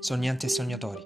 Sognanti e sognatori,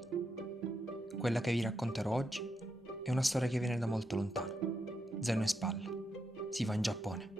quella che vi racconterò oggi è una storia che viene da molto lontano. Zeno e spalle. Si va in Giappone.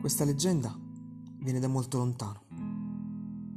Questa leggenda viene da molto lontano.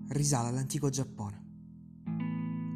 Risale all'antico Giappone.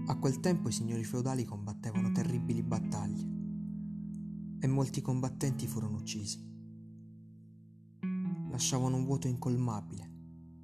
A quel tempo i signori feudali combattevano terribili battaglie e molti combattenti furono uccisi. Lasciavano un vuoto incolmabile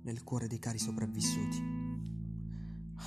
nel cuore dei cari sopravvissuti.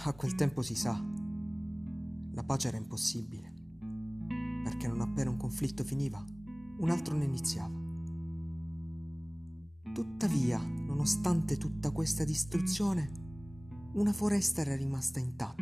A quel tempo si sa, la pace era impossibile, perché non appena un conflitto finiva, un altro ne iniziava. Tuttavia, nonostante tutta questa distruzione, una foresta era rimasta intatta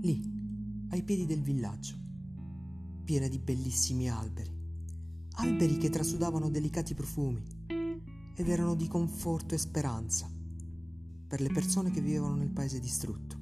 lì, ai piedi del villaggio, piena di bellissimi alberi, alberi che trasudavano delicati profumi ed erano di conforto e speranza per le persone che vivevano nel paese distrutto.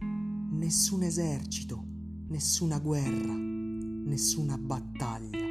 Nessun esercito, nessuna guerra, nessuna battaglia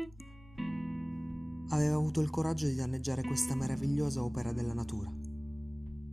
aveva avuto il coraggio di danneggiare questa meravigliosa opera della natura.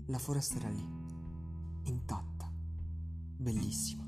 La foresta era lì, intatta bellissima.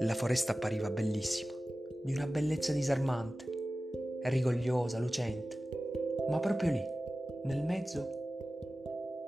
La foresta appariva bellissima, di una bellezza disarmante, rigogliosa, lucente, ma proprio lì, nel mezzo,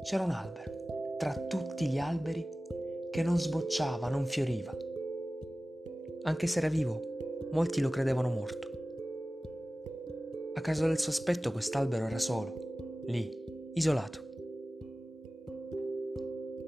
c'era un albero, tra tutti gli alberi, che non sbocciava, non fioriva. Anche se era vivo, molti lo credevano morto. Causa del sospetto quest'albero era solo, lì, isolato.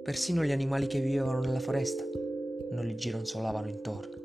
Persino gli animali che vivevano nella foresta non gli gironzolavano intorno.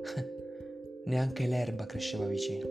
Neanche l'erba cresceva vicino.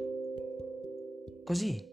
Così,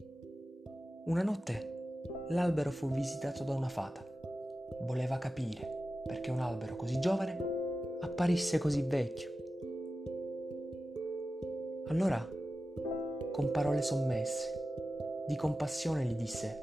una notte, l'albero fu visitato da una fata. Voleva capire perché un albero così giovane apparisse così vecchio. Allora con parole sommesse. Di compassione gli disse,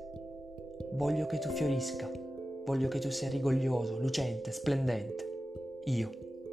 voglio che tu fiorisca, voglio che tu sia rigoglioso, lucente, splendente. Io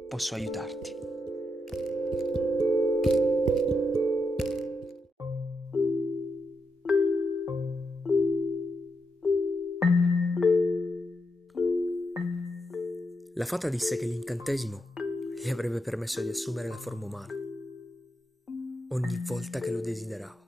posso aiutarti. La fata disse che l'incantesimo gli avrebbe permesso di assumere la forma umana ogni volta che lo desiderava.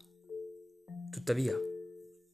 Tuttavia,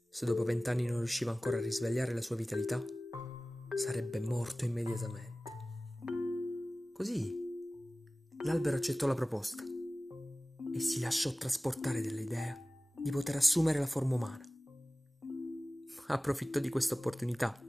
se dopo vent'anni non riusciva ancora a risvegliare la sua vitalità, sarebbe morto immediatamente. Così l'albero accettò la proposta e si lasciò trasportare dall'idea di poter assumere la forma umana. Approfittò di questa opportunità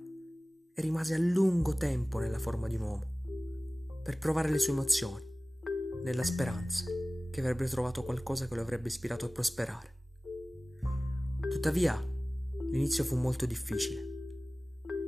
e rimase a lungo tempo nella forma di un uomo per provare le sue emozioni, nella speranza che avrebbe trovato qualcosa che lo avrebbe ispirato a prosperare. Tuttavia, l'inizio fu molto difficile,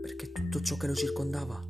perché tutto ciò che lo circondava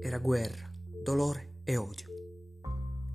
era guerra, dolore e odio.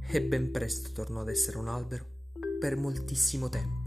E ben presto tornò ad essere un albero per moltissimo tempo.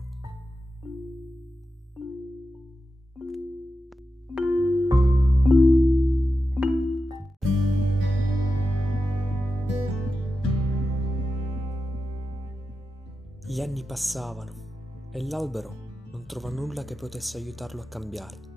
Anni passavano e l'albero non trovò nulla che potesse aiutarlo a cambiare.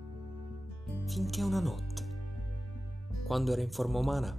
Finché una notte, quando era in forma umana,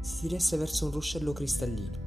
si diresse verso un ruscello cristallino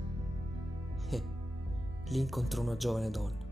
e lì incontrò una giovane donna.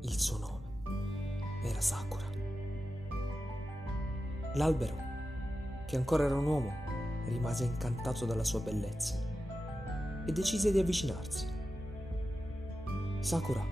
Il suo nome era Sakura. L'albero, che ancora era un uomo, rimase incantato dalla sua bellezza e decise di avvicinarsi. Sakura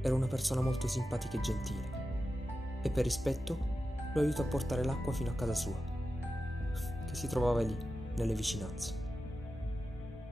era una persona molto simpatica e gentile e per rispetto lo aiutò a portare l'acqua fino a casa sua, che si trovava lì, nelle vicinanze.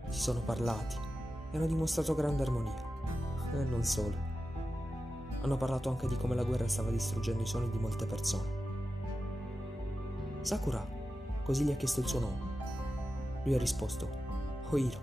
Si sono parlati e hanno dimostrato grande armonia. E non solo. Hanno parlato anche di come la guerra stava distruggendo i sogni di molte persone. Sakura così gli ha chiesto il suo nome. Lui ha risposto Oiro,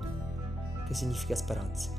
che significa speranza.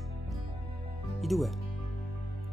I due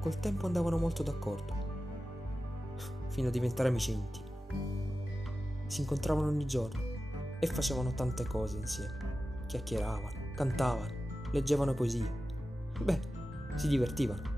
col tempo andavano molto d'accordo, fino a diventare amici intimi. Si incontravano ogni giorno e facevano tante cose insieme. Chiacchieravano, cantavano, leggevano poesie. Beh, si divertivano.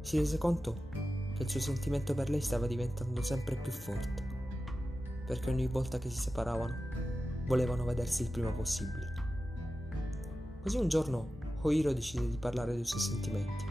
Si rese conto che il suo sentimento per lei stava diventando sempre più forte, perché ogni volta che si separavano volevano vedersi il prima possibile. Così un giorno Oiro decise di parlare dei suoi sentimenti,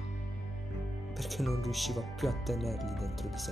perché non riusciva più a tenerli dentro di sé.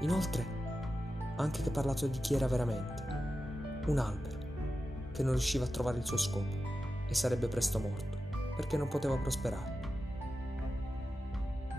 Inoltre, ha anche parlato di chi era veramente, un albero, che non riusciva a trovare il suo scopo e sarebbe presto morto, perché non poteva prosperare.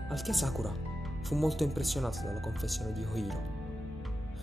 Al che Sakura fu molto impressionato dalla confessione di Oiro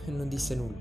e non disse nulla,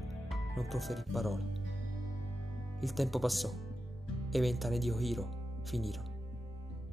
non proferì parole. Il tempo passò e i vent'anni di Oiro finirono.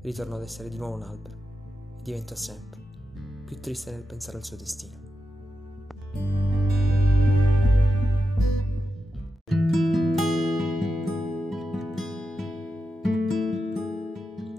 Ritornò ad essere di nuovo un albero e diventò sempre più triste nel pensare al suo destino.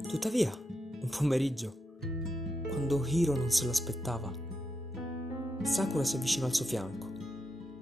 Tuttavia, un pomeriggio, quando Hiro non se l'aspettava, Sakura si avvicinò al suo fianco,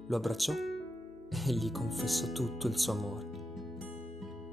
lo abbracciò e gli confessò tutto il suo amore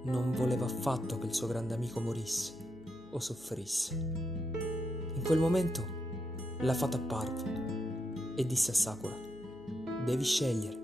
non voleva affatto che il suo grande amico morisse o soffrisse. In quel momento la fata apparve e disse a Sakura, devi scegliere,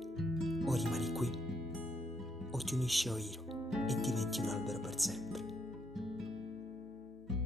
o rimani qui, o ti unisci a Oiro e diventi un albero per sempre.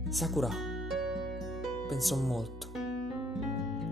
Sakura pensò molto,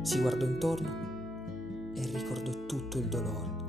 si guardò intorno e ricordò tutto il dolore,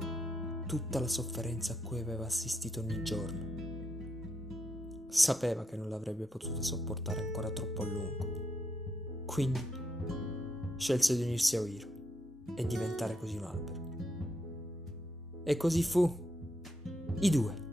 tutta la sofferenza a cui aveva assistito ogni giorno Sapeva che non l'avrebbe potuto sopportare ancora troppo a lungo. Quindi scelse di unirsi a Oiro e diventare così un albero. E così fu. I due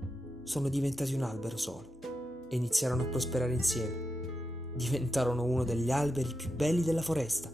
sono diventati un albero solo e iniziarono a prosperare insieme. Diventarono uno degli alberi più belli della foresta.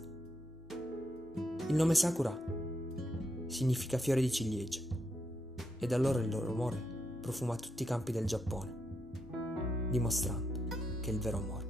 Il nome Sakura significa fiore di ciliegie e da allora il loro amore profuma tutti i campi del Giappone dimostrando che il vero amore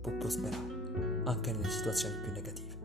può prosperare anche nelle situazioni più negative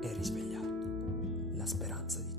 e risvegliare la speranza di.